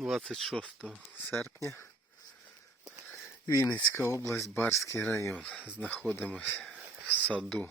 26 серпня. Вінницька область, Барський район. Знаходимось в саду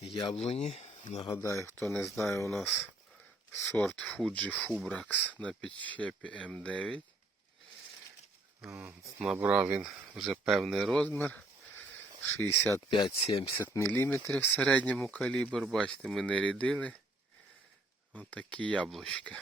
яблуні. Нагадаю, хто не знає, у нас сорт Fuji Fubrax на підщепі М9. Набрав він вже певний розмір. 65-70 мм в середньому калібр. Бачите, ми не рядили. Ось такі яблучка.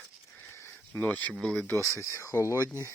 Ночі були досить холодні.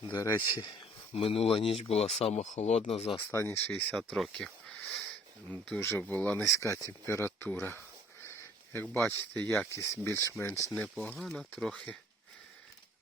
До речі, минула ніч була сама холодна за останні 60 років. Дуже була низька температура. Як бачите, якість більш-менш непогана, трохи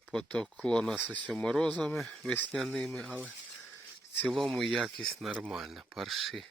потовкло нас ось морозами весняними, але в цілому якість нормальна. Парши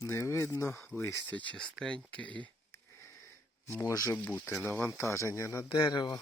не видно, листя чистеньке і може бути навантаження на дерево.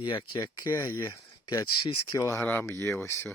Як яке, є 5-6 кг, є ось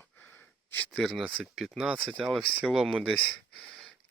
14-15, але в цілому десь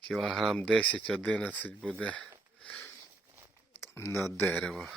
кілограм 10-11 буде на дерево.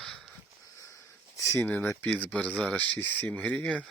Ціни на Піцберг зараз 6-7 гривень.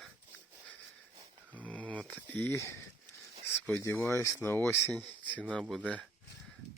От, і сподіваюсь, на осінь ціна буде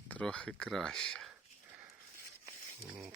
трохи краща.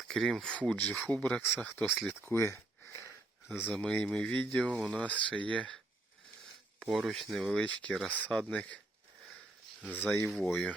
Крім Фуджі Фубракса, хто слідкує за моїми відео, у нас ще є поруч невеличкий розсадник з айвою.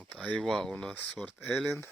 От, айва у нас сорт Елін,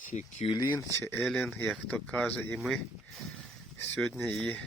чи Кюлін, чи Елін, як хто каже, і ми сьогодні її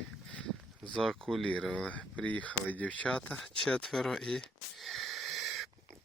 заокулірували. Приїхали дівчата четверо і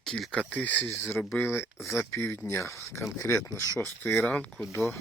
кілька тисяч зробили за півдня. Конкретно з 6 ранку до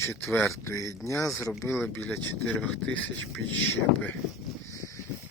4 дня зробили біля 4 тисяч підщепи.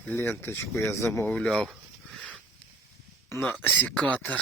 Ленточку я замовляв на секатор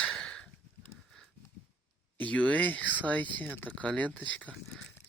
UA сайті. Така ленточка.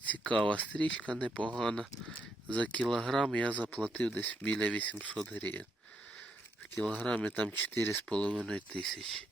Цікава стрічка, непогана. За кілограм я заплатив десь біля 800 гривень. В кілограмі там 4,5 тисячі.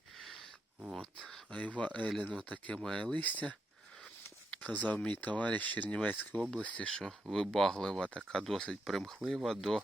От. Айва Елін таке має листя. Казав мій товариш з Чернівецької області, що вибаглива, така досить примхлива до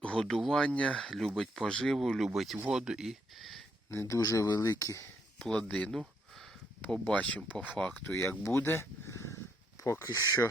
годування, любить поживу, любить воду і не дуже великі плоди. Ну, побачимо по факту, як буде. Поки що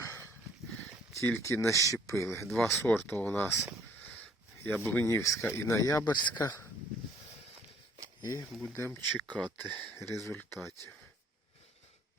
тільки нащепили. Два сорти у нас Яблунівська і Ноябрьська. І будемо чекати результатів.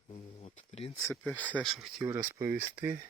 От, в принципі, все, що хотів розповісти.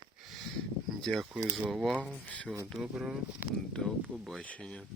Дякую за увагу. Всього доброго. До побачення.